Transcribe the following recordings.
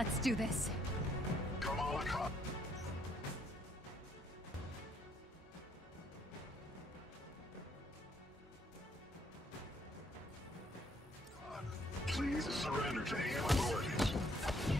let's do this. Kamala Khan. Please surrender to AIM authorities.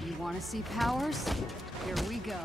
You wanna see powers? Here we go.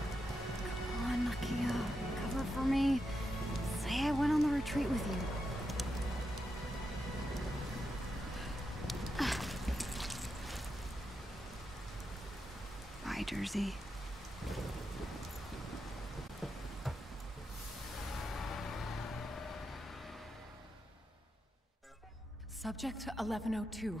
Subject 1102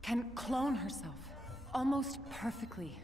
can clone herself almost perfectly,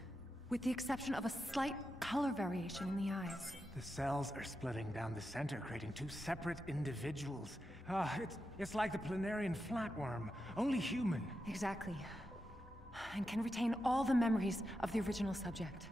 with the exception of a slight color variation in the eyes. The cells are splitting down the center, creating two separate individuals. Ah, it's, it's like the planarian flatworm, only human. Exactly. And can retain all the memories of the original subject.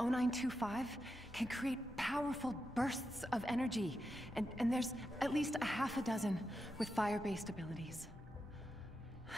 0925 can create powerful bursts of energy, and, and there's at least a half a dozen with fire-based abilities.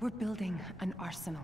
We're building an arsenal.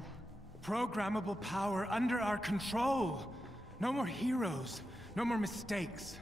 Programmable power under our control. No more heroes, no more mistakes.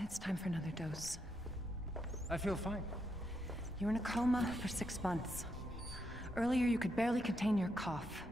It's time for another dose. I feel fine. You were in a coma for six months. Earlier, you could barely contain your cough.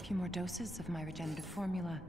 A few more doses of my regenerative formula,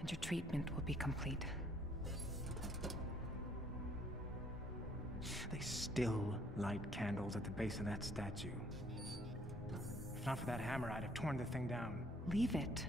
and your treatment will be complete. They still light candles at the base of that statue. If not for that hammer, I'd have torn the thing down. Leave it.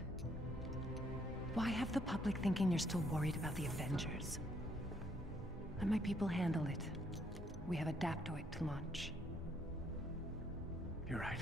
Why have the public thinking you're still worried about the Avengers? Let my people handle it. We have Adaptoid to launch. You're right.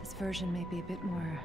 This version may be a bit more...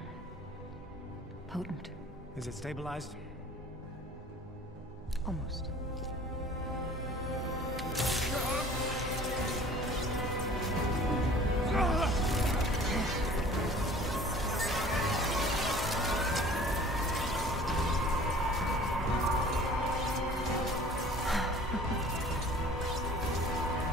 potent. Is it stabilized? Almost.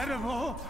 Incredible!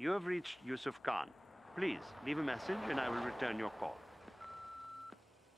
You have reached Yusuf Khan. Please, leave a message and I will return your call.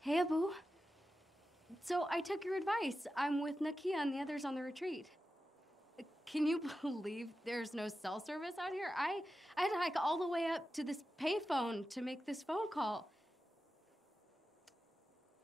Hey, Abu. So I took your advice. I'm with Nakia and the others on the retreat. Can you believe there's no cell service out here? I I had to hike all the way up to this payphone to make this phone call.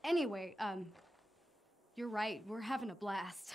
Anyway, um, you're right. We're having a blast.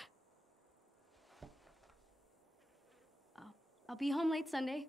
I'll, I'll be home late Sunday.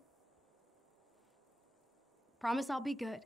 Promise I'll be good.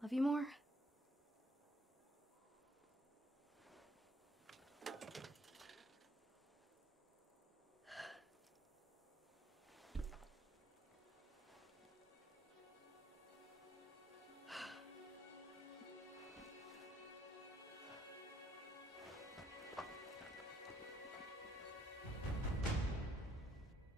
Love you more.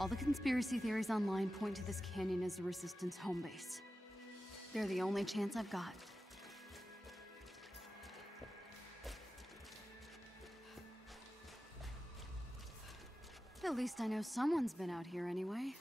All the conspiracy theories online point to this canyon as the Resistance home base. They're the only chance I've got. At least I know someone's been out here anyway.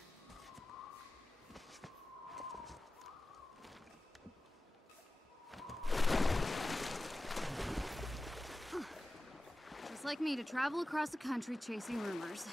Just like me to travel across the country chasing rumors.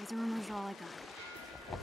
These rumors are all I got. Uh,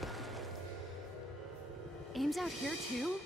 AIM's out here too?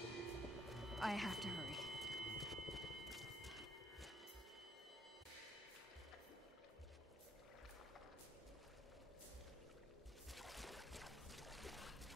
I have to hurry.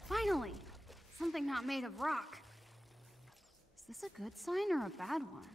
Finally! Something not made of rock. Is this a good sign or a bad one?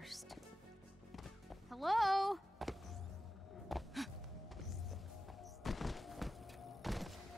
First. Hello?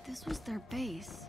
This was their base.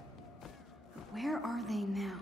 But where are they now?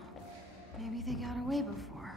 Maybe they got away before.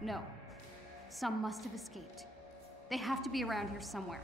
No. Some must have escaped. They have to be around here somewhere.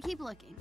Keep looking.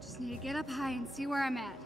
Just need to get up high and see where I'm at.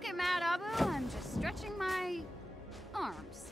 Don't get mad, Abu. I'm just stretching my arms.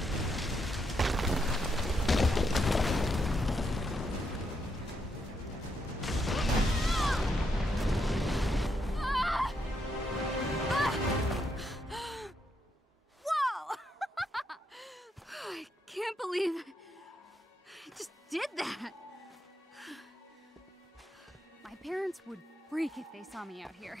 Freak if they saw me out here.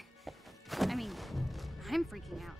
I mean, I'm freaking out.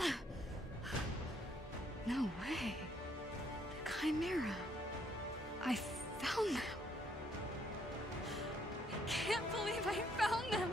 No way. The Chimera. I found them. I can't believe I found them.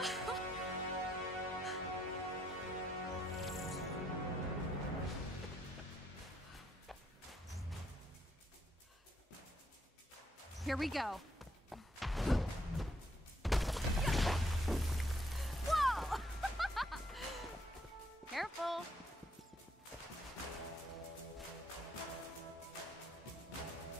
Here we go.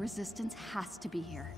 Resistance has to be here.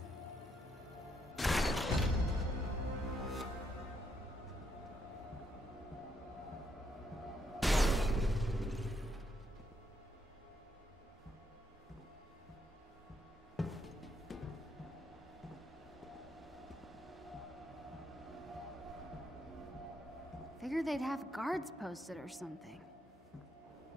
Figure they'd have guards posted or something.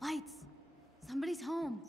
Lights! Somebody's home.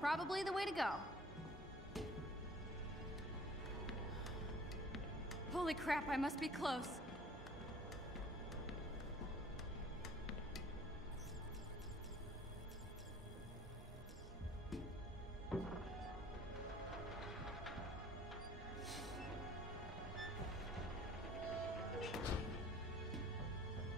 Probably the way to go. Holy crap, I must be close.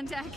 Command deck!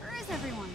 Where is everyone?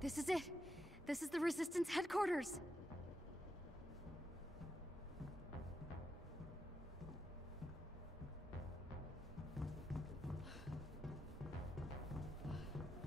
This is it! This is the Resistance headquarters!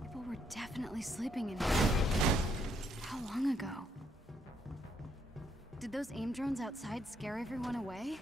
People were definitely sleeping in here. Did those AIM drones outside scare everyone away?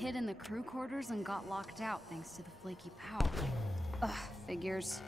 Hid in the crew quarters and got locked out thanks to the flaky power. Ugh, figures.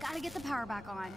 Gotta get the power back on.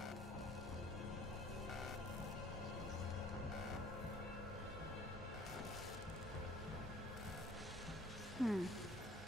Hmm.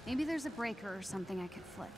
Maybe there's a breaker or something I could flip.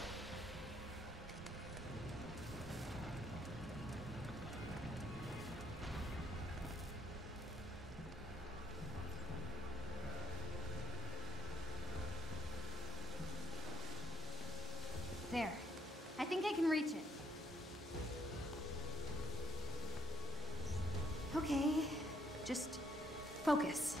Focus.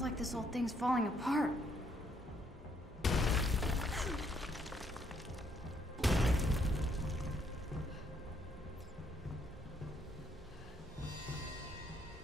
Sounds like this old thing's falling apart.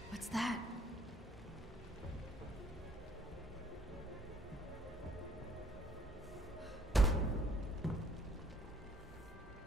What's that?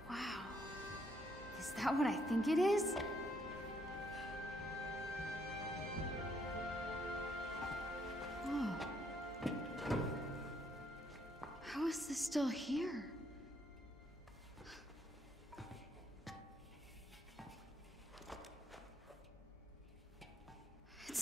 Wow. Is that what I think it is?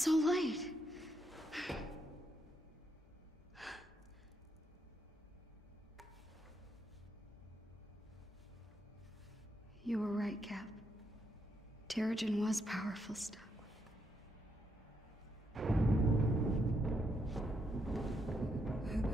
So late. You were right, Cap. Terrigen was powerful stuff.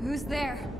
Who's there?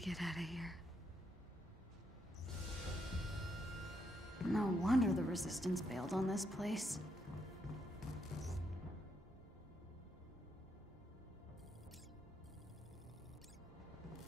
Get out of here. No wonder the Resistance bailed on this place.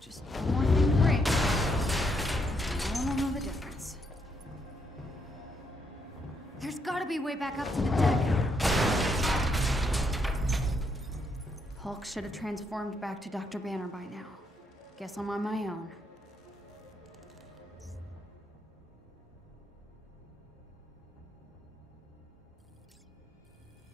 Just one more thing to. No one will know the difference. There's gotta be way back up to the deck. Hulk should have transformed back to Dr. Banner by now. Guess I'm on my own.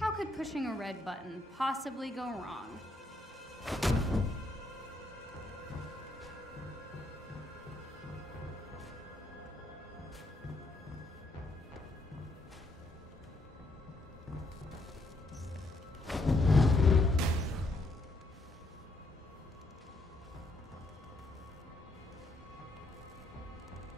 How could pushing a red button possibly go wrong?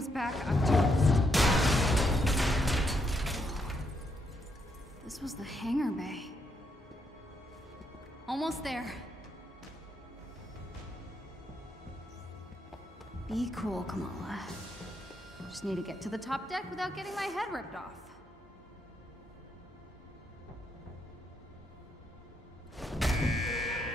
Comes back, I'm toast. This was the hangar bay. Almost there. Be cool, Kamala. Just need to get to the top deck without getting my head ripped off.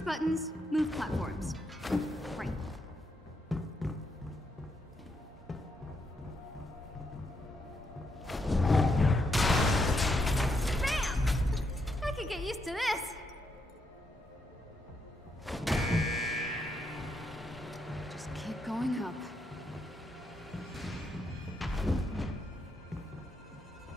Push buttons, move platforms.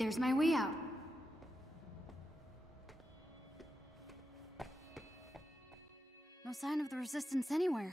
There's my way out. No sign of the resistance anywhere.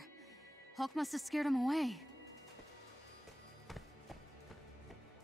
Hulk must have scared him away.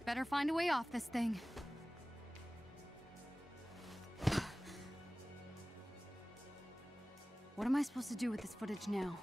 Better find a way off this thing. What am I supposed to do with this footage now?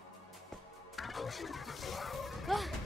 Ah!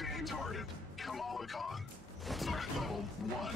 Designating target, Kamala Khan. Threat level 1.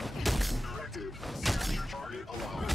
Directive, capture target alone.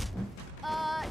Uh,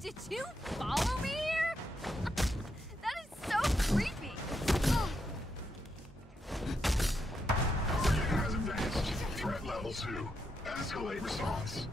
did you follow me here? that is so creepy. Ugh. Target has advanced. Threat level 2. Escalate response.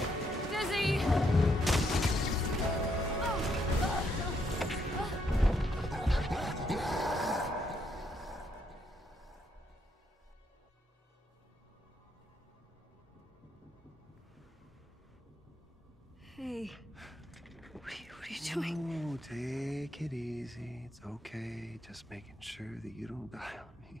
Sure that you don't die on me.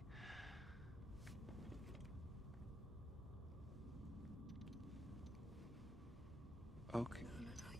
Okay.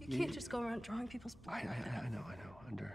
You can't just go around drawing people's blood. I, I know, I know. Under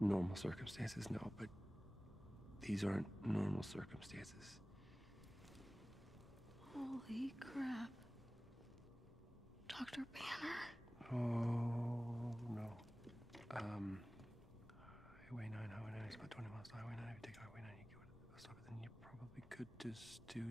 normal circumstances, no, but these aren't normal circumstances. Holy crap. Dr. Banner? Oh, no. Um, 9, Highway 9 about 20 miles to Highway 9. If you take Highway 9, you go to the bus stop, then you probably could just do.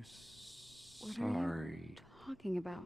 What are you- Sorry. Talking about.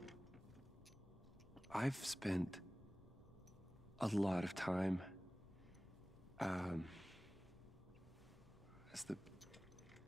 I've spent a lot of time um, as the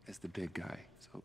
as the big guy. So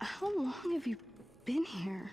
How long have you been here?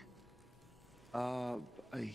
uh, a, a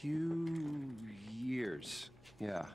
few years, yeah.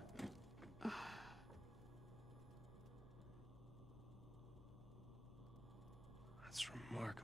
That's remarkable.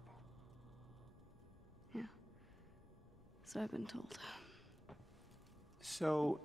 Yeah. So I've been told. So,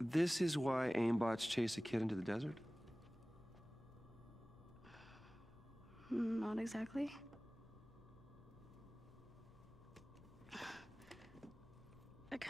this is why AIM bots chase a kid into the desert? Hmm, not exactly.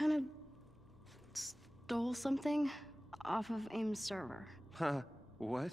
Kind of stole something off of AIM's server. Huh? What?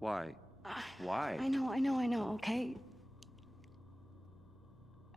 Why? Why? I know, I know, I know, okay?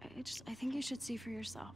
I just, I think you should see for yourself.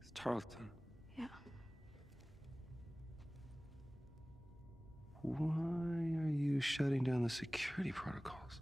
It's Tarleton. Yeah. Why are you shutting down the security protocols?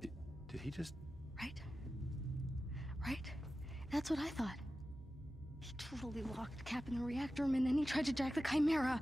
Did, did he just. Right? Right? That's what I thought. He totally locked Cap in the reactor room and then he tried to jack the Chimera.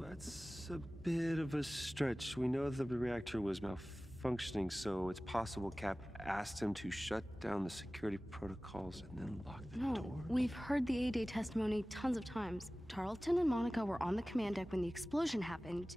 That's a bit of a stretch. We know that the reactor was malfunctioning, so it's possible Cap asked him to shut down the security protocols and then lock the No, door. we've heard the A-Day testimony tons of times. Tarleton and Monica were on the command deck when the explosion happened,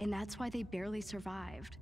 and that's why they barely survived.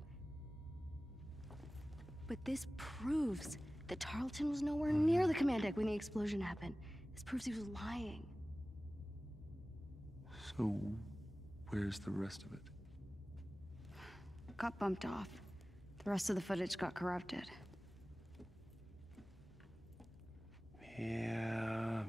But this proves that Tarleton was nowhere mm-hmm. near the command deck when the explosion happened. This proves he was lying. So, where's the rest of it? Got bumped off. The rest of the footage got corrupted. Yeah.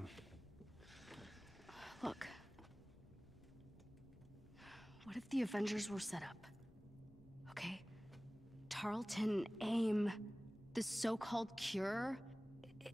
Look. What if the Avengers were set up? Okay? Tarleton, AIM, the so called cure,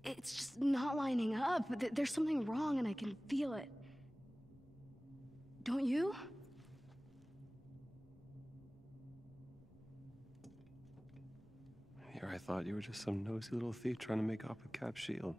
it's just not lining up. There's something wrong and I can feel it. Don't you? Here I thought you were just some nosy little thief trying to make off with Cap's shield.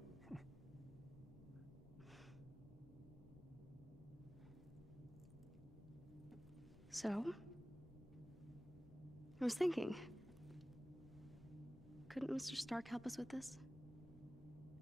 So? I was thinking. Couldn't Mr. Stark help us with this?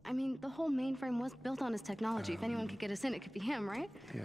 I mean, the whole mainframe was built on his technology. if anyone could get us in, it could be him, right? Yeah.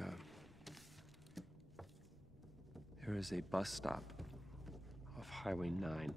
There is a bus stop off Highway 9.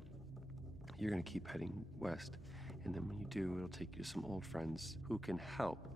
You're gonna keep heading west, and then when you do, it'll take you to some old friends who can help.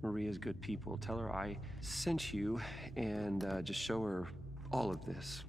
Maria's good people. Tell her I sent you, and uh, just show her all of this.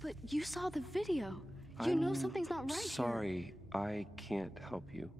But you saw the video. You know I'm something's not right here. Sorry, I can't help you.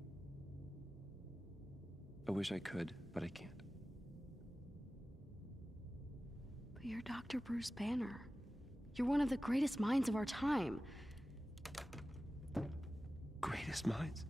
I wish I could, but I can't. But you're Dr. Bruce Banner. You're one of the greatest minds of our time. Greatest minds.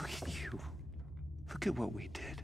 Look at you. Look at what we did.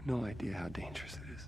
Have no idea how dangerous it is.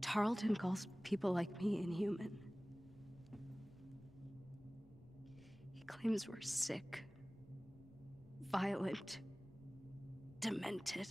Tarleton calls people like me inhuman. He claims we're sick, violent, demented.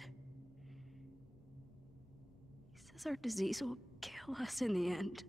He says our disease will kill us in the end.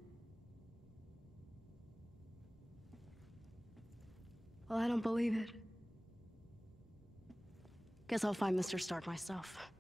Well, I don't believe it. Guess I'll find Mr. Stark myself.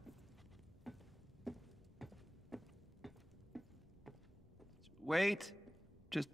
Wait. Just.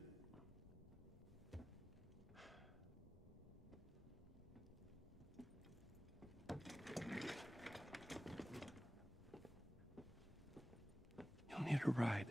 You'll need a ride.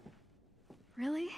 Really?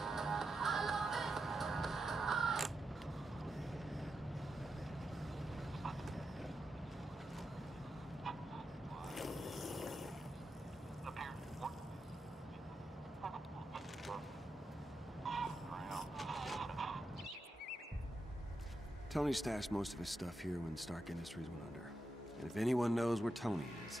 Tony stashed most of his stuff here when Stark Industries went under. And if anyone knows where Tony is,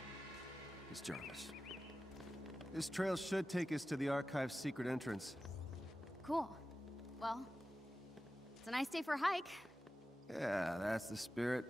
it's Jarvis. This trail should take us to the Archive's secret entrance. Cool. Well, it's a nice day for a hike. Yeah, that's the spirit.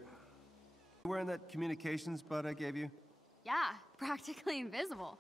You wearing that communications bud I gave you? Yeah, practically invisible.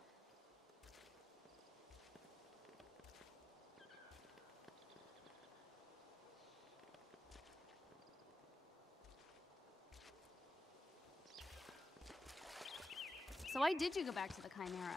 So why did you go back to the Chimera?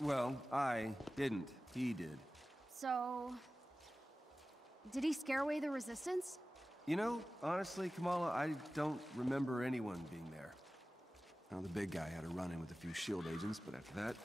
Well, I didn't. He did. So... Did he scare away the resistance? You know, honestly, Kamala, I don't remember anyone being there. Now, the big guy had a run-in with a few SHIELD agents, but after that,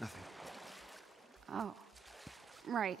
nothing. Oh. Right.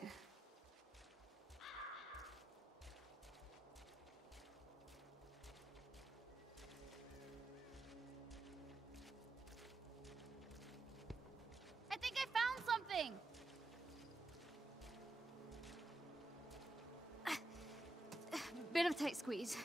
Squeeze.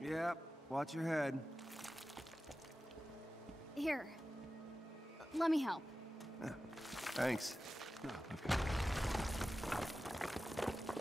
Yeah, watch your head. Here. Let me help. Thanks. No, okay.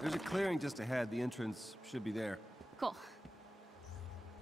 There's a clearing just ahead. The entrance should be there. Cool.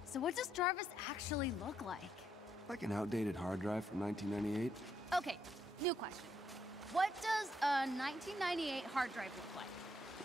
So what does Jarvis actually look like? Like an outdated hard drive from 1998. Okay, new question. What does a 1998 hard drive look like?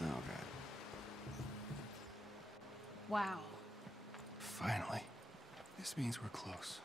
Oh, God. Wow. Finally. This means we're close.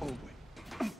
Oh, wait.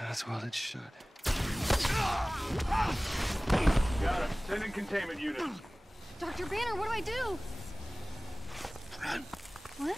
That's well it should. Got it. Sending containment units. Dr. Banner, what do I do? Run. What?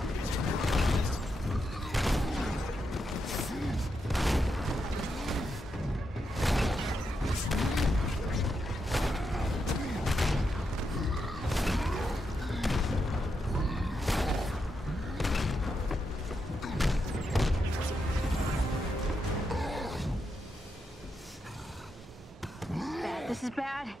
Bad.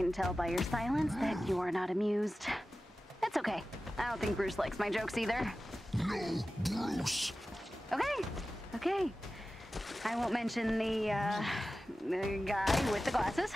Can tell by your silence that you are not amused. That's okay. I don't think Bruce likes my jokes either. No, Bruce. Okay, okay. I won't mention the, uh, the guy with the glasses.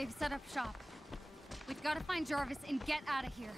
They've set up shop. We've got to find Jarvis and get out of here.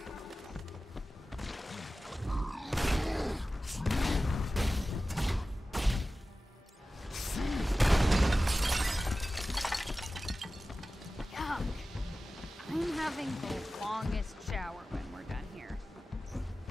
I'm having the longest shower when we're done here.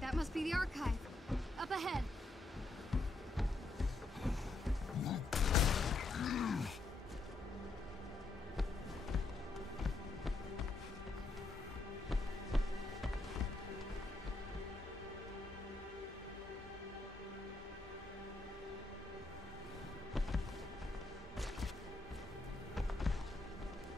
That must be the archive. Up ahead.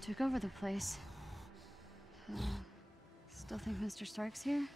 took over the place. Uh, still think Mr. Stark's here?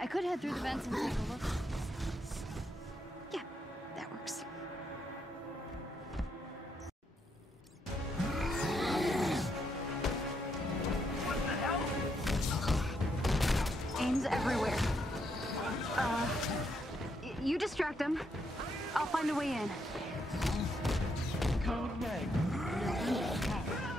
I could head through the vents and take a look.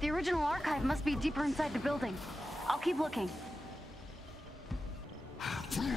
The original archive must be deeper inside the building. I'll keep looking. Breach.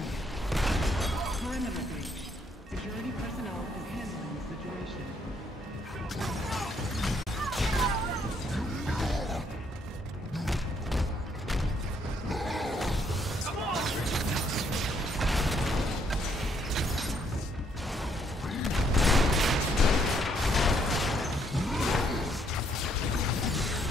Security personnel is handling the situation.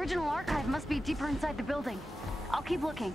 Original archive must be deeper inside the building. I'll keep looking.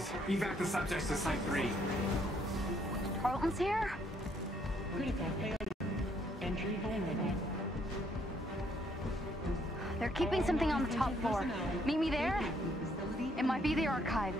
Walkways. Evac the subjects to Site 3. Tarleton's here? They're keeping something on the top floor. Meet me there? It might be the archive.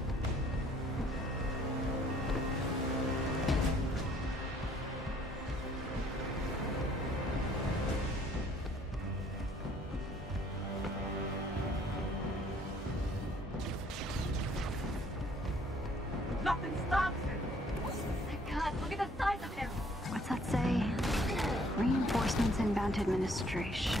Administration.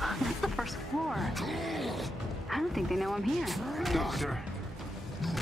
That's the first floor. I don't think they know I'm here. Doctor,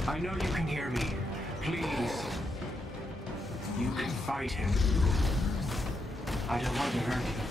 I know you can hear me. Please. You can fight him. I don't want to hurt you.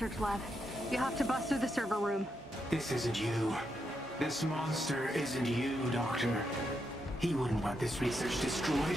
Research lab. You have to bust through the server room. This isn't you. This monster isn't you, Doctor. He wouldn't want this research destroyed.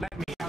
let me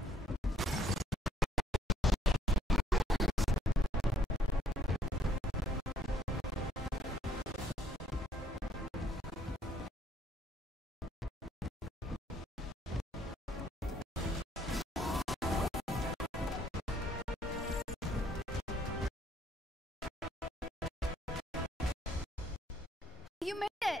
You made it!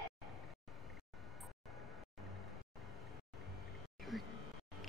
You're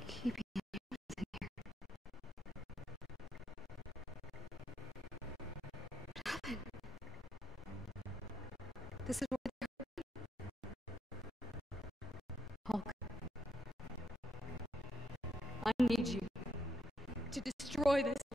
keeping humans in here. What happened? This is what Hulk. I need you to destroy this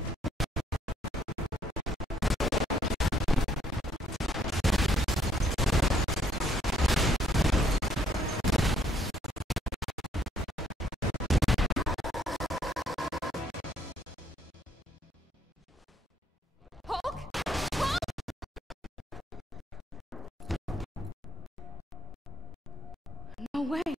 No way.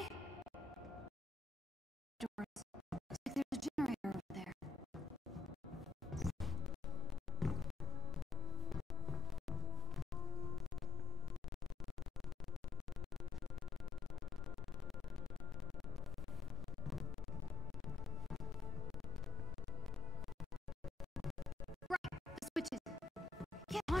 Get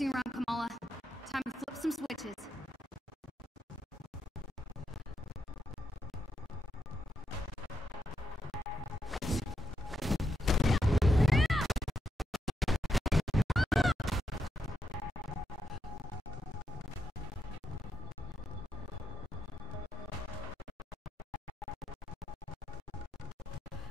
Messing around,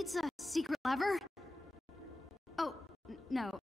It's a Secret lever. Oh, no,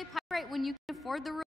play when you can afford the room.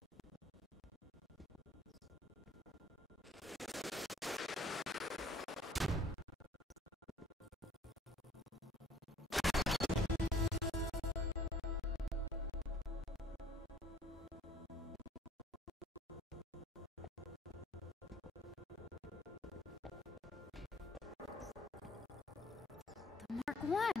Gwen?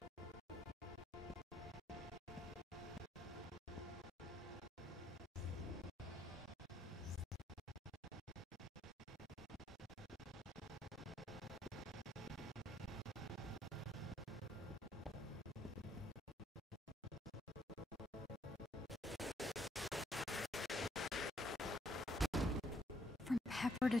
From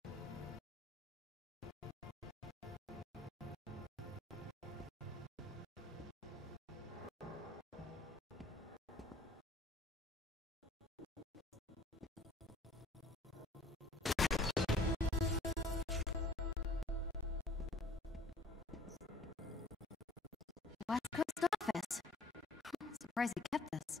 Surprised he kept this.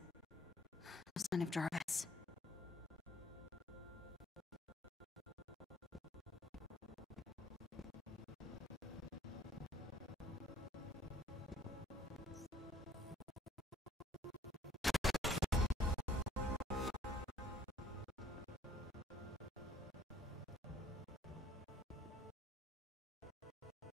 No sign of Jarvis.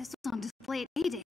This was on display at A-Day.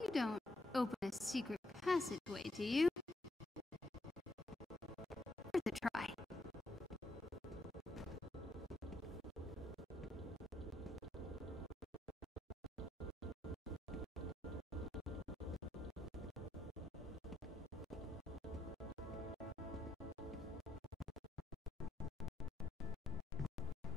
You don't open a secret passageway, do you?